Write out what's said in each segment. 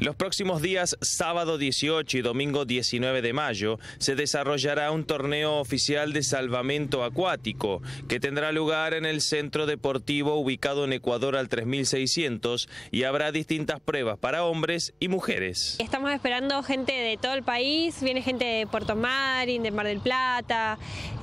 Los próximos días, sábado 18 y domingo 19 de mayo, se desarrollará un torneo oficial de salvamento acuático que tendrá lugar en el centro deportivo ubicado en Ecuador al 3600 y habrá distintas pruebas para hombres y mujeres. Estamos esperando gente de todo el país, viene gente de Puerto Marín, de Mar del Plata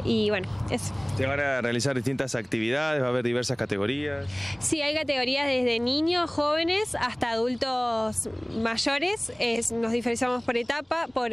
y bueno, eso. Se van a realizar distintas actividades, va a haber diversas categorías. Sí, hay categorías desde niños, jóvenes hasta adultos mayores, nos diferenciamos por etapa, por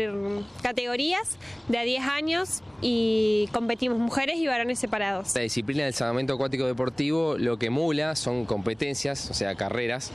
categorías de a 10 años y competimos mujeres y varones separados. La disciplina del salvamento acuático deportivo lo que emula son competencias, o sea, carreras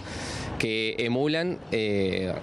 que emulan eh,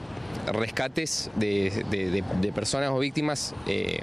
rescates de, personas o víctimas, eh,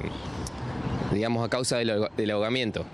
digamos, a causa del, ahogamiento.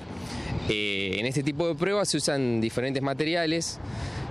Eh, en este tipo de pruebas se usan diferentes materiales,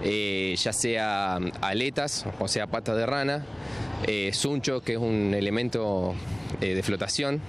eh, ya sea aletas, o sea patas de rana, eh, suncho, que es un elemento eh, de flotación,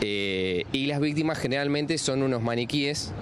y las víctimas generalmente son unos maniquíes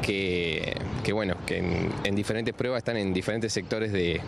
que, bueno, que en diferentes pruebas están en diferentes sectores de,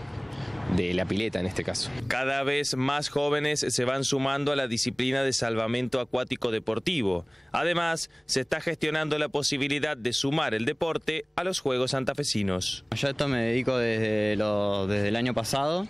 de la pileta en este caso. Cada vez más jóvenes se van sumando a la disciplina de salvamento acuático deportivo. Además, se está gestionando la posibilidad de sumar el deporte a los Juegos Santafesinos. Yo esto me dedico desde, desde el año pasado,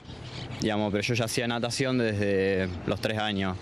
digamos, pero yo ya hacía natación desde los tres años.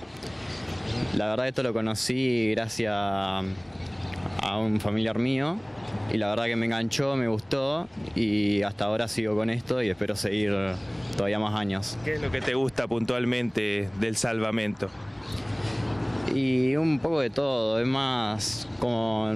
La verdad esto lo conocí gracias a un familiar mío y la verdad que me enganchó, me gustó y hasta ahora sigo con esto y espero seguir todavía más años. ¿Qué es lo que te gusta puntualmente del salvamento? Y un poco de todo, es más como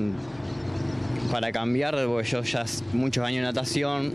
para cambiar, porque yo ya muchos años en natación,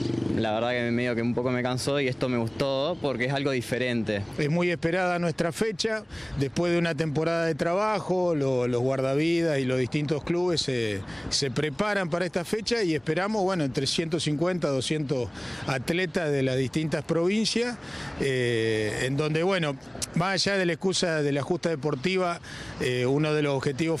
la verdad que medio que un poco me cansó y esto me gustó porque es algo diferente. Es muy esperada nuestra fecha, después de una temporada de trabajo, los guardavidas y los distintos clubes se, preparan para esta fecha y esperamos, bueno, entre 150, 200 atletas de las distintas provincias, eh, en donde, bueno, más allá de la excusa de la justa deportiva, eh, uno de los objetivos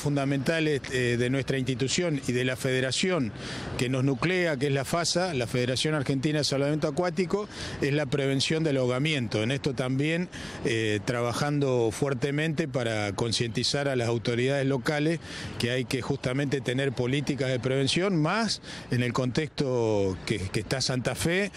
fundamentales eh, de nuestra institución y de la federación que nos nuclea, que es la FASA, la Federación Argentina de Salvamento Acuático es la prevención del ahogamiento. En esto también eh, trabajando fuertemente para concientizar a las autoridades locales que hay que justamente tener políticas de prevención, más en el contexto que, que está Santa Fe,